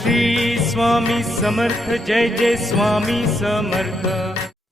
श्री स्वामी समर्थ जय जय स्वामी समर्थ.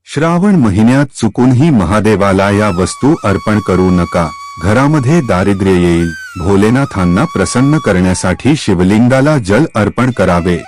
श्रावण महिन्यात चुकूनही महादेवाला या वस्तू अर्पण करू नका. घरामध्ये दारिद्र्य येईल. भोलेनाथांना प्रसन्न करण्यासाठी शिवलिंगाला जल अर्पण करावे.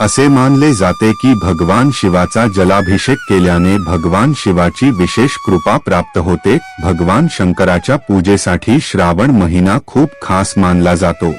असे मानले जाते की भगवान शिवाचा जलाभिषेक केल्याने भगवान शिवाची विशेष कृपा प्राप्त होते. भगवान शंकराच्या पूजेसाठी श्रावण महिना खूप खास मानला जातो.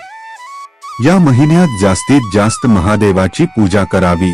या महिन्यात जास्तीत जास्त महादेवाची पूजा करावी.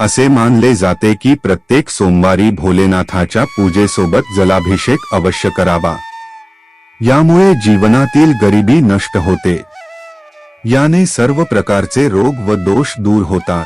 असे मानले जाते की प्रत्येक सोमवारी भोलेनाथाच्या पूजेसोबत जलाभिषेक अवश्य करावा. यामुळे जीवनातील गरिबी नष्ट होते. याने सर्व प्रकारचे रोग व दोष दूर होतात.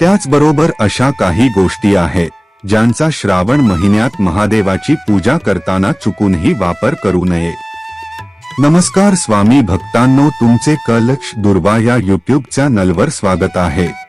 त्याचबरोबर अशा काही गोष्टी आहेत ज्यांचा श्रावण महिन्यात महादेवाची पूजा करताना चुकूनही वापर करू नये. नमस्कार स्वामी भक्तांनो तुमचे कलक्ष दुर्वा या युट्यूब चॅनलवर स्वागत आहे.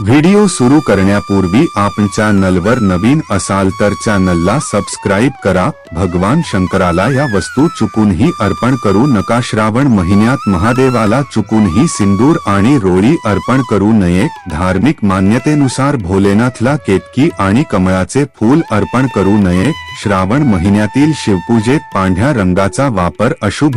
व्हिडिओ सुरू करण्यापूर्वी आपण चॅनलवर नवीन असाल तर चॅनलला सबस्क्राईब करा. भगवान शंकराला या वस्तू चुकूनही अर्पण करू नका. श्रावण महिन्यात महादेवाला चुकूनही सिंदूर आणि रोळी अर्पण करू नये. धार्मिक मान्यतेनुसार भोलेनाथला केतकी आणि कमळाचे फूल अर्पण करू नये. श्रावण महिन्यातील शिवपूजेत पांढऱ्या रंगाचा वापर अशुभ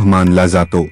मानला जातो.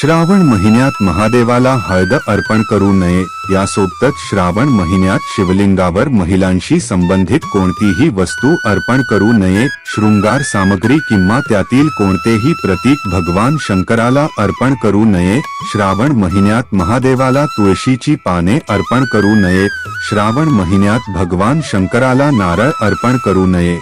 श्रावण महिन्यात महादेवाला हळद अर्पण करू नये. यासोबतच श्रावण महिन्यात शिवलिंगावर महिलांशी संबंधित कोणतीही वस्तू अर्पण करू नये. शृंगार सामग्री किंवा त्यातील कोणतेही प्रतीक भगवान शंकराला अर्पण करू नये. श्रावण महिन्यात महादेवाला तुळशीची पाने अर्पण करू नये. श्रावण महिन्यात भगवान शंकराला नारळ अर्पण करू नये.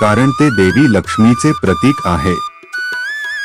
कारण ते देवी लक्ष्मीचे प्रतीक आहे.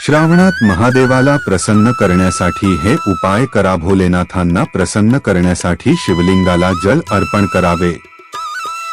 श्रावणात महादेवाला प्रसन्न करण्यासाठी हे उपाय करा भोलेनाथांना प्रसन्न करण्यासाठी शिवलिंगाला जल अर्पण करावे.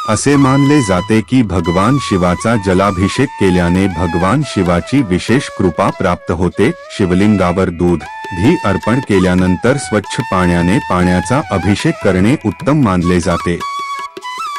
असे मानले जाते की भगवान शिवाचा जलाभिषेक केल्याने भगवान शिवाची विशेष कृपा प्राप्त होते. शिवलिंगावर दूध घी अर्पण केल्यानंतर स्वच्छ पाण्याने पाण्याचा अभिषेक करणे उत्तम मानले जाते.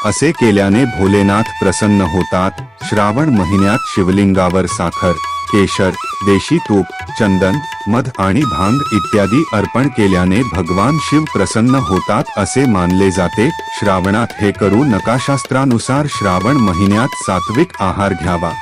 असे केल्याने भोलेनाथ प्रसन्न होतात. श्रावण महिन्यात शिवलिंगावर साखर केशर देशी तूप चंदन मध आणि भांग इत्यादी अर्पण केल्याने भगवान शिव प्रसन्न होतात असे मानले जाते. श्रावणात हे करू नकाशास्त्रानुसार श्रावण महिन्यात सात्विक आहार घ्यावा.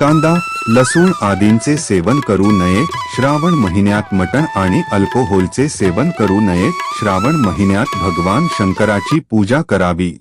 कांदा लसूण आदींचे सेवन करू नये. श्रावण महिन्यात मटण आणि अल्कोहोलचे सेवन करू नये. श्रावण महिन्यात भगवान शंकराची पूजा करावी.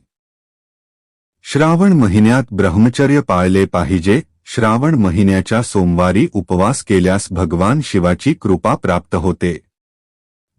श्रावण महिन्यात ब्रह्मचर्य पाळले पाहिजे. श्रावण महिन्याच्या सोमवारी उपवास केल्यास भगवान शिवाची कृपा प्राप्त होते.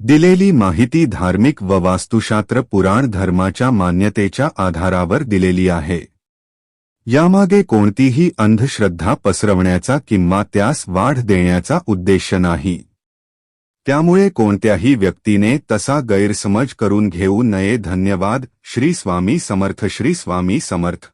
दिलेली माहिती धार्मिक व वास्तुशास्त्र पुराण धर्माच्या मान्यतेच्या आधारावर दिलेली आहे. यामागे कोणतीही अंधश्रद्धा पसरवण्याचा किंवा त्यास वाढ देण्याचा उद्देश नाही. त्यामुळे कोणत्याही व्यक्तीने तसा गैरसमज करून घेऊ नये. धन्यवाद. श्री स्वामी समर्थ. श्री स्वामी समर्थ.